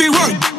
Be one.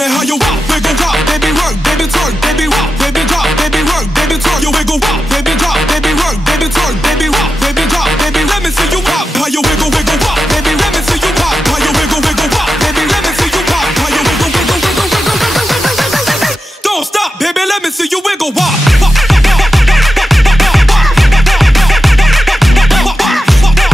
me how you walk, wiggle wop, baby work, baby twerk, baby walk, baby drop, baby work, baby twerk, you wiggle wop.